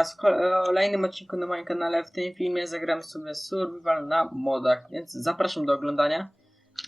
was w kolejnym odcinku na moim kanale. W tym filmie zagram sobie survival na modach, więc zapraszam do oglądania.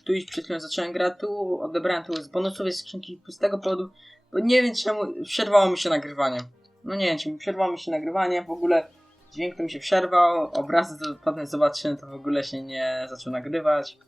Tu już przed chwilą zacząłem grać, tu odebrałem tu z bonusowej skrzynki z tego powodu, bo nie wiem czemu przerwało mi się nagrywanie. No nie wiem czemu przerwało mi się nagrywanie, w ogóle dźwięk to mi się przerwał, obrazy to potem zobaczyłem, to w ogóle się nie zaczął nagrywać.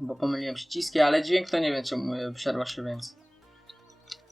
Bo pomyliłem przyciski, ale dźwięk to nie wiem czemu e, przerwał się, więc...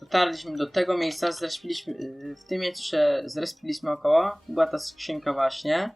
Dotarliśmy do tego miejsca, zrespiliśmy, yy, w tym miejscu zrespiliśmy około. Była ta skrzynka właśnie.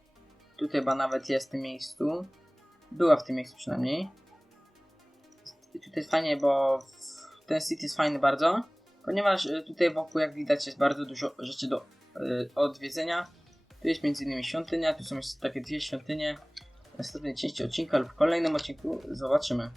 Tutaj chyba nawet jest w tym miejscu. Była w tym miejscu przynajmniej. I tutaj jest fajnie, bo ten city jest fajny bardzo. Ponieważ y, tutaj wokół, jak widać, jest bardzo dużo rzeczy do y, odwiedzenia. Tu jest innymi świątynia, tu są jeszcze takie dwie świątynie. W następnej części odcinka lub w kolejnym odcinku zobaczymy.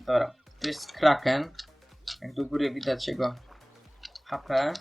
Dobra, tu jest Kraken. Jak do góry widać jego HP.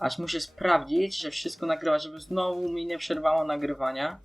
Aż muszę sprawdzić, że wszystko nagrywa, żeby znowu mi nie przerwało nagrywania.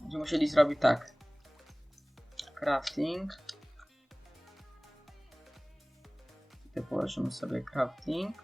Będziemy musieli zrobić tak. Crafting. Tutaj położymy sobie crafting.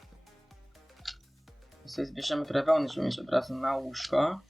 I sobie zbierzemy trochę wełny, żeby mieć od razu na łóżko.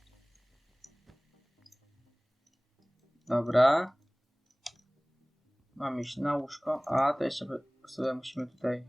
Dobra. Mam iść na łóżko, a to jeszcze sobie musimy tutaj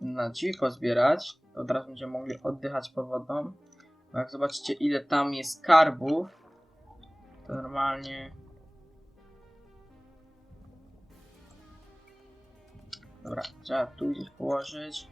na drzwi pozbierać. To od razu będziemy mogli oddychać pod wodą. Bo jak zobaczycie ile tam jest skarbów, to normalnie... Dobra, trzeba tu gdzieś położyć.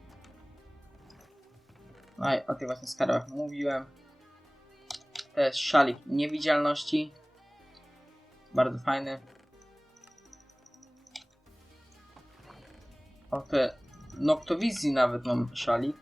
No i o tych właśnie skarbach mówiłem. To jest szalik niewidzialności. Bardzo fajny. O te Noctowizji nawet mam szalik.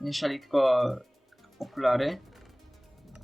Nie szalik, tylko okulary.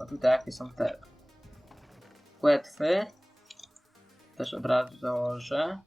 A tutaj jakie są te płetwy. Też od razu założę.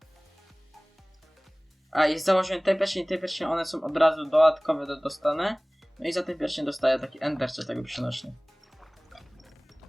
A i założyłem te pierścień i te pierścień, one są od razu dodatkowe do dostanę. No i za ten pierścień dostaję taki ender z tego przenośny.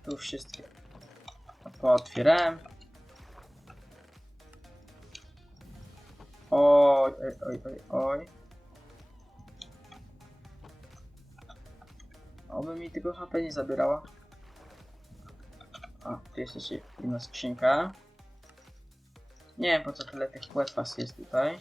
Tu wszystkie pootwierałem. Oj, oj, oj, oj, oj. Oby mi tego HP nie zabierała. A, tu jest jeszcze jedna skrzynka. Nie wiem po co tyle tych płetwas jest tutaj.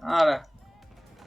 Ale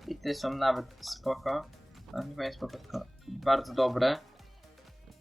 i te są nawet spoko. A nie powiem spoko, tylko bardzo dobre.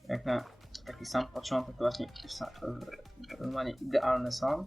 Jak na taki sam początek, to właśnie normalnie idealne są.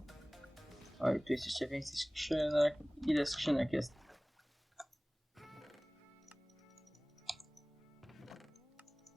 Oj, tu jest jeszcze więcej skrzynek. Ile skrzynek jest?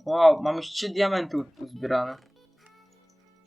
Wow, mam już 3 diamenty uzbierane.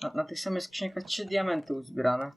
Na, na tych samych skrzynkach 3 diamenty uzbierane.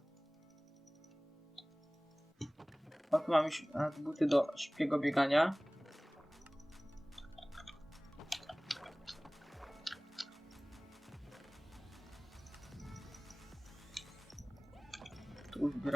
O, tu mam już buty do szybkiego biegania.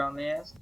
Uzbierany jest.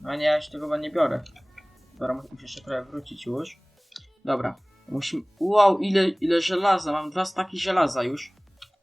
No nie, ja się tego chyba nie biorę. Dobra, muszę jeszcze trochę wrócić już. Dobra, musimy... Wow, ile, ile żelaza, mam dwa staki żelaza już.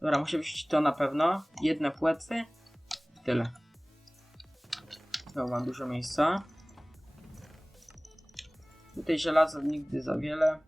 Dobra, muszę wrzucić to na pewno. Jedne płetwy. Tyle. To mam dużo miejsca. Tutaj żelaza nigdy za wiele.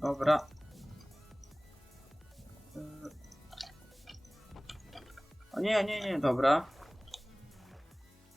Dobra. Yy. O nie, nie, nie, dobra.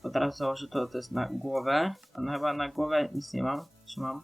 Od razu założę to, to jest na głowę. A no chyba na głowę nic nie mam. Czy mam?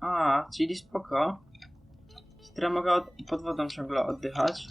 A, czyli spoko. Teraz mogę od, pod wodą ciągle oddychać.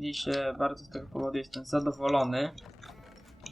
Się bardzo z tego powodu jestem zadowolony,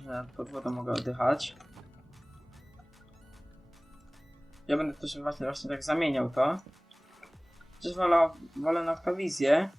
że pod wodą mogę oddychać. Ja będę też właśnie, właśnie tak zamieniał to. Chociaż wolę, wolę Noctowizję.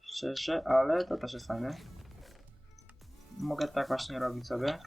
Szczerze, ale to też jest fajne. Mogę tak właśnie robić sobie.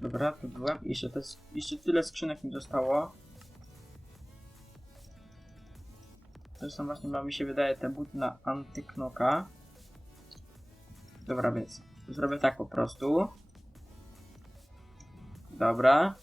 Dobra, tu byłem. Jeszcze, jest, jeszcze tyle skrzynek mi zostało. To są właśnie, mi się wydaje, te buty na antyknoka. Dobra, więc zrobię tak po prostu. Dobra.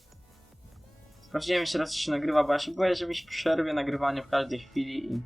Sprawdziłem jeszcze raz, czy się nagrywa, bo ja się boję, że mi się przerwie nagrywanie w każdej chwili i...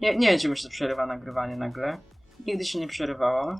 Nie, nie wiem, czy mi się przerywa nagrywanie nagle. Nigdy się nie przerywało.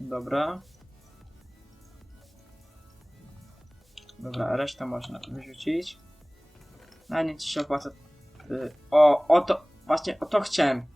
Dobra. Dobra, a resztę można wyrzucić. Na nie ci się opłaca. Y, O, o to, właśnie o to chciałem.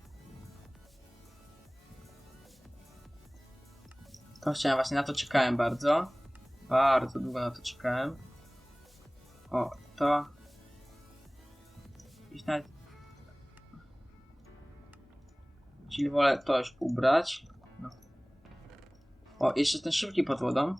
To chciałem, właśnie na to czekałem bardzo. Bardzo długo na to czekałem. O, to. Iść nawet. Czyli wolę to już ubrać. No. O, jeszcze ten szybki pod wodą.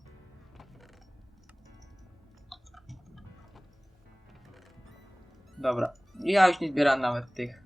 Dobra. Ja już nie zbieram nawet tych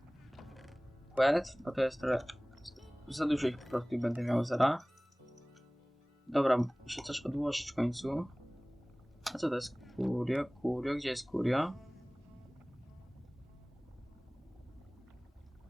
płetw, bo to jest trochę... Za dużo ich po prostu będę miał zara. Dobra, muszę coś odłożyć w końcu. A co to jest? Kurio, kurio, gdzie jest kurio?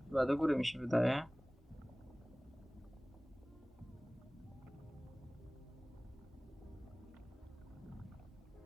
Chyba do góry mi się wydaje.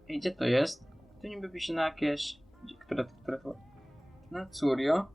I gdzie to jest? To niby pisze na jakieś... Które, które to... Na Curio.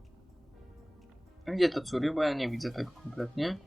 Gdzie to Curio? Bo ja nie widzę tego kompletnie.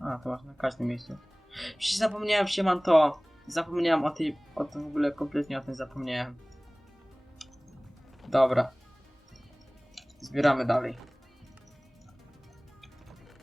A, to masz na każdym miejscu. Przecież zapomniałem się, mam to. Zapomniałem o tej, o tym w ogóle kompletnie o tym zapomniałem. Dobra. Zbieramy dalej.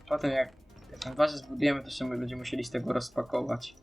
Potem jak, jak ten zbudujemy, to się będziemy musieli z tego rozpakować.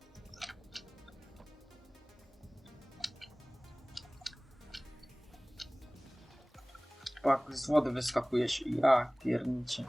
Pak, z wody wyskakujesz i ja piernicie.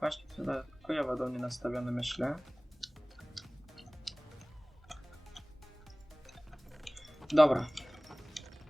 Właśnie chyba kojowa do mnie nastawione, myślę. Dobra.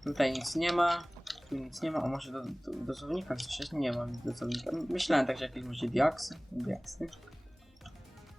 Tutaj nic nie ma. Tu nic nie ma. O, może do, do, dozownika coś? Nie mam dozownika. Myślałem tak, że jakieś może diaksy. Diaksy.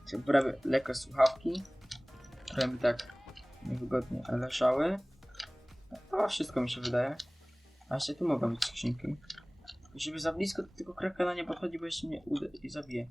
Czy prawie lekkie słuchawki, które mi tak niewygodnie leżały. To wszystko mi się wydaje. A jeszcze tu mogą być skrzynki. Żeby za blisko do tego krakena nie podchodzi, bo jeszcze mnie uda i zabije.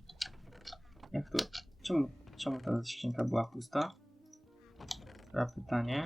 Jak to? Czemu, czemu ta skrzynka była pusta? Teraz pytanie.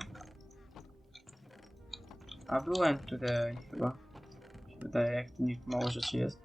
A byłem tutaj chyba. Wydaje, jak tu mało rzeczy jest.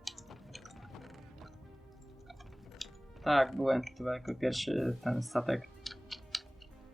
Tak, byłem tu jako pierwszy ten statek.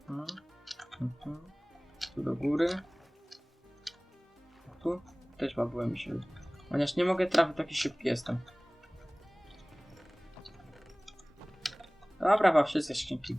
Mhm. Mhm. Tu do góry. Tu też chyba byłem się. Chociaż nie mogę trafić, taki szybki jestem. Dobra, chyba wszystkie skrzynki.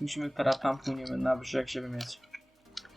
Musimy teraz tam płyniemy na brzeg, żeby mieć...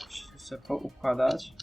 Wszystko sobie poukładać.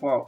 Wow.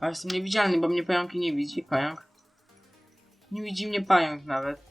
A jestem niewidzialny, bo mnie pająki nie widzi. Pająk. Nie widzi mnie pająk nawet.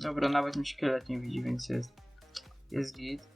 Dobra, nawet mi szkielet nie widzi, więc jest. Jest git.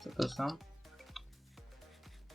Co to są?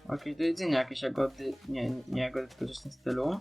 Okej, do jedzenia jakieś jagody. Nie, nie jagody, tylko coś stylu.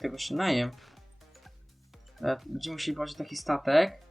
Tego się najem. Będziemy musieli położyć taki statek.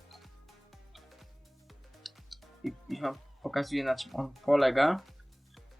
I, I wam pokazuję na czym on polega.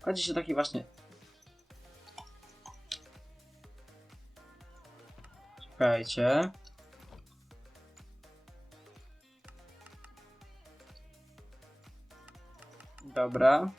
Kładzie się taki właśnie. Czekajcie. Dobra.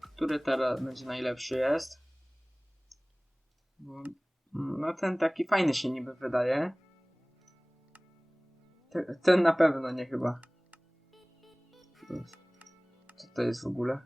Który teraz będzie najlepszy jest? No ten taki fajny się niby wydaje. Te- Ten na pewno nie chyba. Co to jest w ogóle?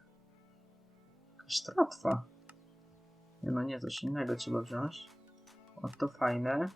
Jakaś tratwa. Nie no nie, coś innego trzeba wziąć. O to fajne.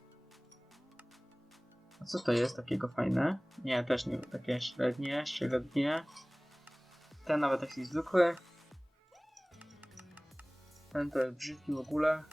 A co to jest takiego fajne? Nie, też nie, takie średnie, średnie. Ten nawet taki zwykły. Ten to jest brzydki w ogóle.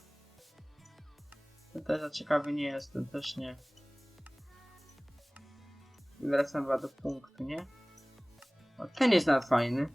Ten też za ciekawy nie jest, ten też nie. Wracam do punktu, nie? O, ten jest nawet fajny.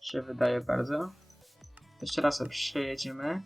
Się wydaje bardzo. Jeszcze raz przejedziemy.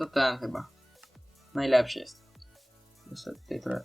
To ten chyba. Najlepszy jest. Muszę tutaj trochę.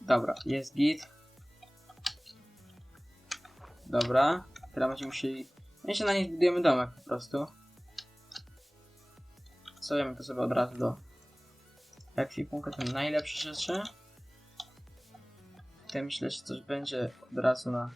Dobra, jest git. Dobra, teraz będziemy musieli... My się na nich budujemy domek po prostu. Stawiamy to sobie od razu do ekwipunku, ten najlepsze rzeczy. Tutaj myślę, że coś będzie od razu na...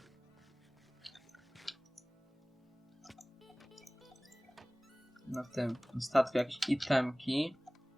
Na tym statku jakieś itemki.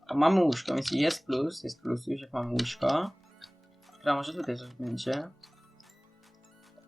O, mamy łóżko, więc jest plus, jest plus już jak mam łóżko. Która może tutaj coś będzie.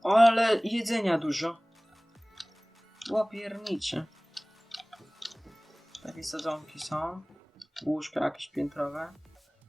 O, ale jedzenia dużo. Łopiernicze. Takie sadzonki są. Łóżka jakieś piętrowe.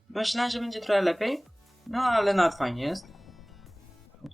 Myślałem, że będzie trochę lepiej. No, ale nawet fajnie jest.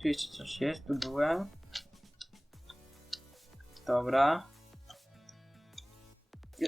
Tu jeszcze coś jest, tu byłem. Dobra.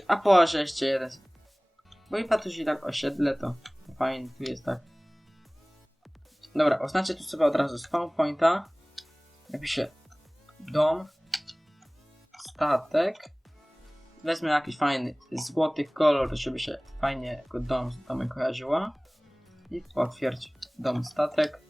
A położę jeszcze jeden. Bo i patuś i tak osiedle to fajnie, tu jest tak. Dobra, oznaczę tu sobie od razu spawn pointa. Napiszę dom, statek. Wezmę jakiś fajny złoty kolor, żeby się fajnie jako dom z domem kojarzyła. I potwierdź dom, statek.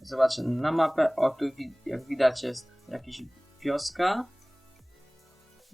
Zobaczę na mapę. O, tu jak widać jest jakaś wioska.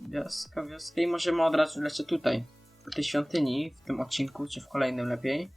Wioska, wioska i możemy od razu lecieć tutaj. Do tej świątyni w tym odcinku, czy w kolejnym lepiej.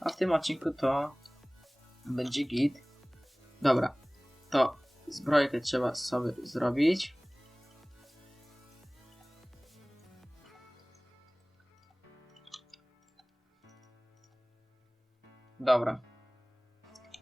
A w tym odcinku to będzie git. Dobra, to zbrojkę trzeba sobie zrobić. Dobra.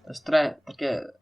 To jest trochę takie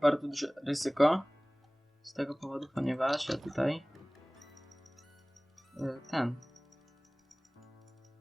bardzo duże ryzyko. Z tego powodu, ponieważ ja tutaj ten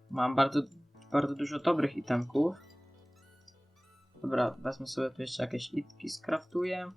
mam bardzo, bardzo dużo dobrych itemków. Dobra, wezmę sobie tu jeszcze jakieś itki, skraftuję.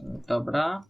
Y, Dobra.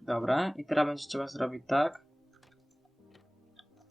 Dobra, i teraz będzie trzeba zrobić tak.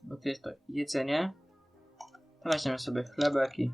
Bo tu jest to jedzenie. To weźmiemy sobie chlebek i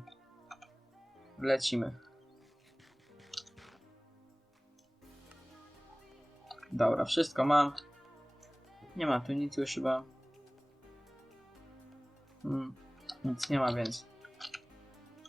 lecimy. Dobra, wszystko mam. Nie ma tu nic już chyba. Hmm, nic nie ma, więc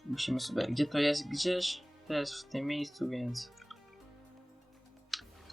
musimy sobie. Gdzie to jest? Gdzieś to jest w tym miejscu, więc.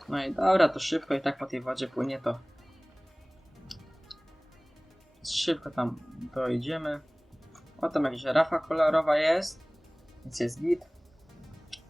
No i dobra, to szybko i tak po tej wodzie płynie to. Szybko tam dojedziemy. O, tam jakaś rafa kolorowa jest. Więc jest git.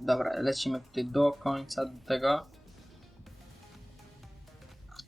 Dobra, lecimy tutaj do końca do tego.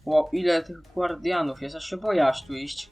Ło, ile tych guardianów jest, aż się boję aż tu iść.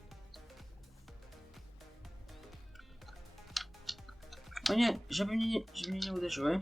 O nie, żeby mnie, nie- żeby mnie nie uderzyły.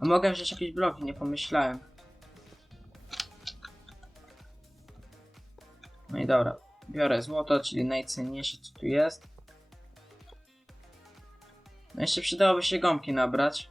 A mogę wziąć jakieś bloki, nie pomyślałem. No i dobra, biorę złoto, czyli najcenniejsze co tu jest. No jeszcze przydałoby się gąbki nabrać.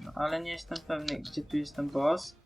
No ale nie jestem pewny, gdzie tu jest ten boss.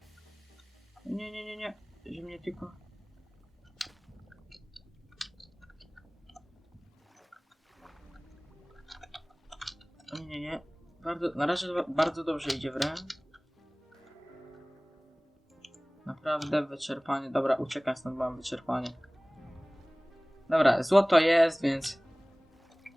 Nie, nie, nie, nie, że mnie tylko... Nie, nie, nie. Bardzo, na razie ba- bardzo dobrze idzie w rę. Naprawdę wyczerpanie. Dobra, uciekam stąd, mam wyczerpanie. Dobra, złoto jest, więc...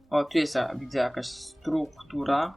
O, tu jest, ja widzę jakaś struktura.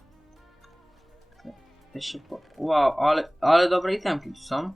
Te się po... Wow, ale, ale dobre itemki tu są.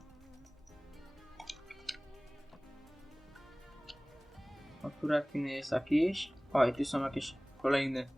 O, tu rekiny jest jakiś. O, i tu są jakieś kolejny...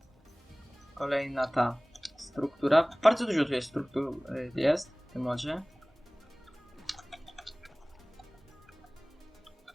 Kolejna ta struktura. Bardzo dużo tu jest struktur y, jest w tym modzie.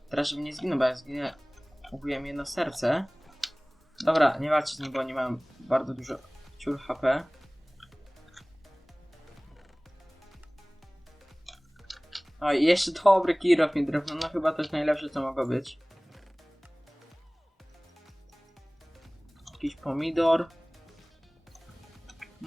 Teraz żeby nie zginął, bo jak zginę, ubiłem jedno serce. Dobra, nie walczcie z nim, bo oni mają bardzo dużo ciul HP. O, i jeszcze dobry kirow mi drewno, no chyba jest najlepsze co mogło być. Jakiś pomidor.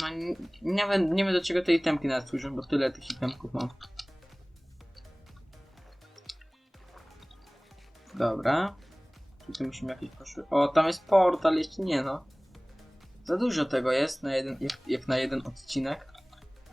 No nie, nie, wiem, nie wiem do czego te itemki nawet służą, bo tyle tych itemków mam. Dobra. Tutaj musimy jakieś poszły. O, tam jest portal, jeszcze nie no. Za dużo tego jest na jeden, jak, jak na jeden odcinek.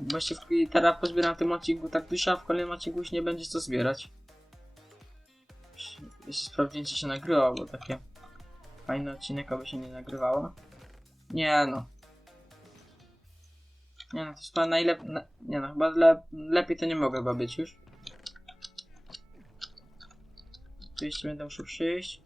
Właściwie teraz pozbieram w tym odcinku tak dużo, a w kolejnym odcinku już nie będzie co zbierać. Jeszcze sprawdziłem, czy się nagrywało, bo takie fajny odcinek, aby się nie nagrywało. Nie no. Nie no, to chyba najlepiej. Na, nie no, chyba le, lepiej to nie mogę chyba być już. Tu jeszcze będę musiał przyjść.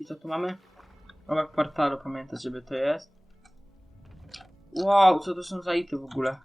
I co tu mamy? Obok portalu, pamiętać, żeby to jest. Wow, co to są za ity w ogóle?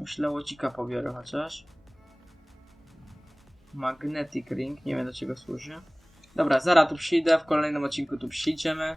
Myślę, łocika pobiorę chociaż. Magnetic Ring, nie wiem do czego służy. Dobra, zaraz tu przyjdę, w kolejnym odcinku tu przyjdziemy.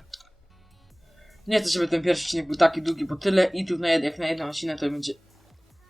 Nie chcę, żeby ten pierwszy odcinek był taki długi, bo tyle itów na jed jak na jeden odcinek to będzie...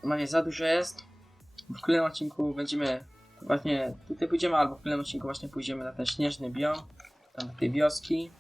Ma nie za dużo jest. W kolejnym odcinku będziemy właśnie tutaj pójdziemy, albo w kolejnym odcinku właśnie pójdziemy na ten śnieżny biom. Tam do tej wioski.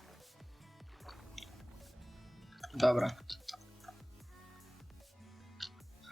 Dobra.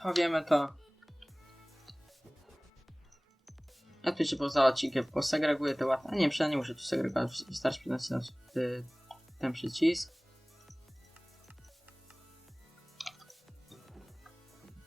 Chowiemy to. Ja tu się poza odcinkiem posegreguję te łatwe. A nie, przynajmniej muszę tu segregować. Wystarczy nacisnąć ten przycisk.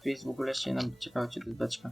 Tu jest w ogóle jeszcze jedna ciekawa beczka.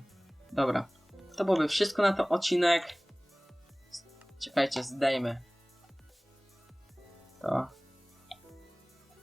Dobra. To byłoby wszystko na ten odcinek. Czekajcie, zdejmę. To.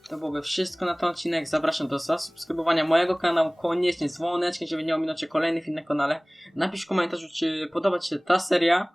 To byłoby wszystko na ten odcinek. Zapraszam do zasubskrybowania mojego kanału. Koniecznie dzwoneczkiem, żeby nie ominąć kolejny film na kanale. Napisz w komentarzu, czy podoba Ci się ta seria.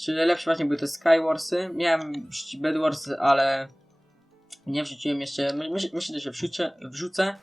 Czy lepsze właśnie były te Skywarsy. Miałem Bedwarsy, ale nie wrzuciłem jeszcze. My, myślę, że wrzucę, wrzucę.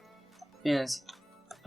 Więc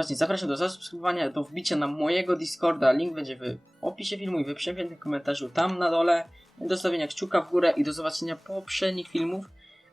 właśnie zapraszam do zasubskrybowania, do wbicia na mojego Discorda. Link będzie w opisie filmu i w przypiętym komentarzu tam na dole. Do zostawienia kciuka w górę i do zobaczenia poprzednich filmów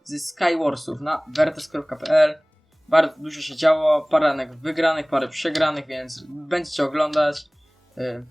z Skywarsów na vertes.pl. Bardzo dużo się działo, parę ranek wygranych, parę przegranych, więc będziecie oglądać. Y,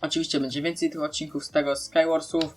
oczywiście będzie więcej tych odcinków z tego Skywarsów.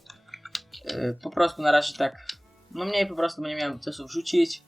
Y, po prostu na razie tak, no mniej po prostu, bo nie miałem czasu wrzucić.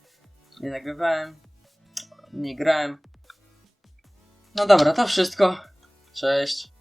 Nie nagrywałem, nie grałem. No dobra, to wszystko. Cześć.